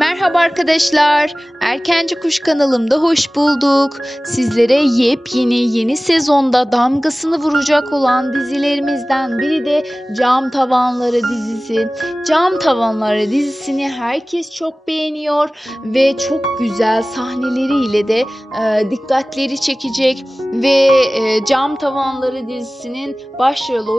Merhaba arkadaşlar. Erkenci Kuş kanalımda hoş bulduk. Sizlere yepyeni yeni sezonda damgasını vuracak olan dizilerimizden biri de Cam Tavanları dizisi. Cam Tavanları dizisini herkes çok beğeniyor ve çok güzel sahneleriyle de e, dikkatleri çekecek ve e, Cam Tavanları dizisinin başrol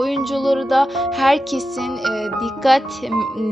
oyuncuları da herkesin e, dikkat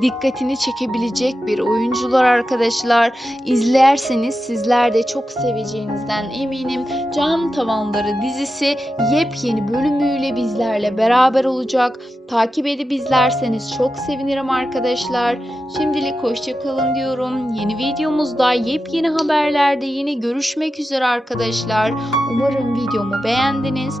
dikkatini çekebilecek bir oyuncular arkadaşlar. İzlerseniz sizler de çok seveceğinizden eminim. Cam Tavanları dizisi yepyeni bölümüyle bizlerle beraber olacak. Takip edip izlerseniz çok sevinirim arkadaşlar. Şimdilik hoşçakalın diyorum. Yeni videomuzda yepyeni haberlerde yine görüşmek üzere arkadaşlar. Umarım videomu beğendiniz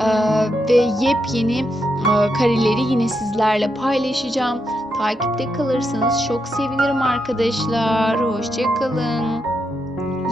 Ee, ve yepyeni e, kareleri yine sizlerle paylaşacağım. Takipte kalırsanız çok sevinirim arkadaşlar. Hoşçakalın.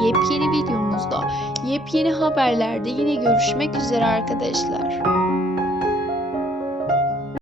Yepyeni videomuzda, yepyeni haberlerde yine görüşmek üzere arkadaşlar.